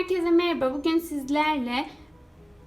Herkese merhaba. Bugün sizlerle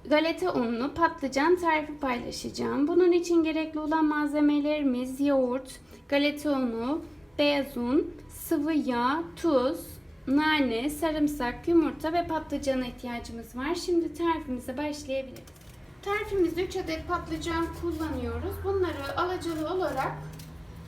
galeta unlu patlıcan tarifi paylaşacağım. Bunun için gerekli olan malzemelerimiz yoğurt, galeta unu, beyaz un, sıvı yağ, tuz, nane, sarımsak, yumurta ve patlıcana ihtiyacımız var. Şimdi tarifimize başlayabiliriz. Tarifimizde 3 adet patlıcan kullanıyoruz. Bunları alacalı olarak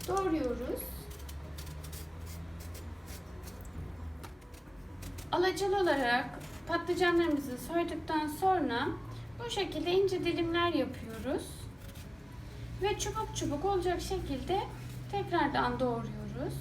doğruyoruz. Alacalı olarak patlıcanlarımızı soyduktan sonra bu şekilde ince dilimler yapıyoruz. Ve çubuk çubuk olacak şekilde tekrardan doğruyoruz.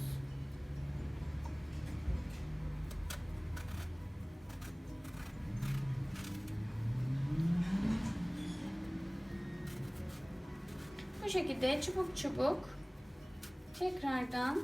Bu şekilde çubuk çubuk tekrardan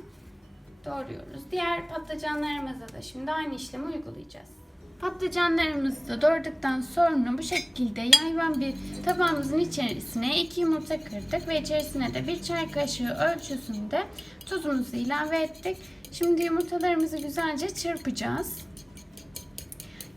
doğruyoruz. Diğer patlıcanlarımıza da şimdi aynı işlemi uygulayacağız. Patlıcanlarımızı da doğradıktan sonra bu şekilde yayvan bir tabağımızın içerisine iki yumurta kırdık ve içerisine de bir çay kaşığı ölçüsünde tuzumuzu ilave ettik. Şimdi yumurtalarımızı güzelce çırpacağız.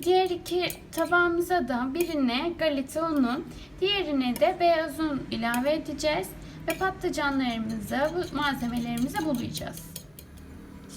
Diğer iki tabağımıza da birine galeta unu, diğerine de beyaz un ilave edeceğiz ve patlıcanlarımızı, bu malzemelerimizi bulayacağız.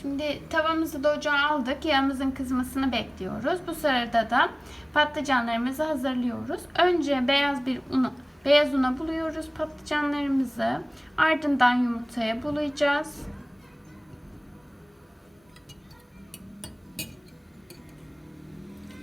Şimdi tavamızı da ocağa aldık. Yağımızın kızmasını bekliyoruz. Bu sırada da patlıcanlarımızı hazırlıyoruz. Önce beyaz bir una, beyaz una buluyoruz patlıcanlarımızı. Ardından yumurtaya bulayacağız.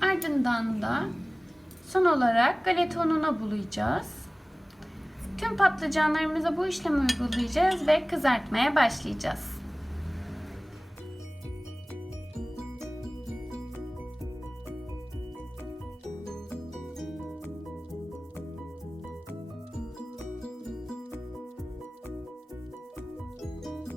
Ardından da son olarak galeta ununa bulayacağız. Tüm patlıcanlarımıza bu işlemi uygulayacağız ve kızartmaya başlayacağız.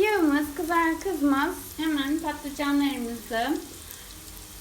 Yağımız kızar kızmaz hemen patlıcanlarımızı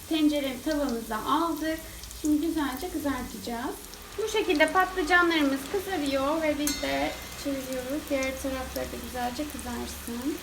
tencere tavamıza aldık. Şimdi güzelce kızartacağız. Bu şekilde patlıcanlarımız kızarıyor ve biz de çeviriyoruz. Diğer tarafları da güzelce kızarsın.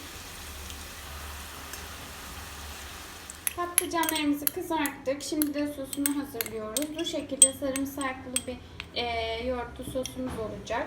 Patlıcanlarımızı kızarttık. Şimdi de sosunu hazırlıyoruz. Bu şekilde sarımsaklı bir e, yoğurtlu sosumuz olacak.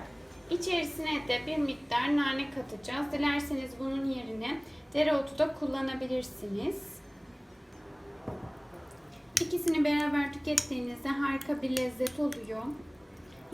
İçerisine de bir miktar nane katacağız. Dilerseniz bunun yerine dereotu da kullanabilirsiniz. İkisini beraber tükettiğinizde harika bir lezzet oluyor.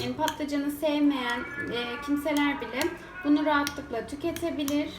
Yani patlıcanı sevmeyen e, kimseler bile bunu rahatlıkla tüketebilir.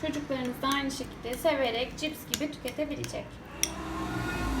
Çocuklarınız da aynı şekilde severek cips gibi tüketebilecek.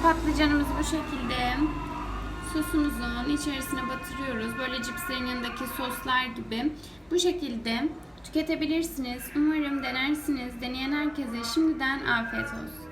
Patlıcanımız bu şekilde sosumuzun içerisine batırıyoruz. Böyle cipslerin yanındaki soslar gibi. Bu şekilde tüketebilirsiniz. Umarım denersiniz. Deneyen herkese şimdiden afiyet olsun.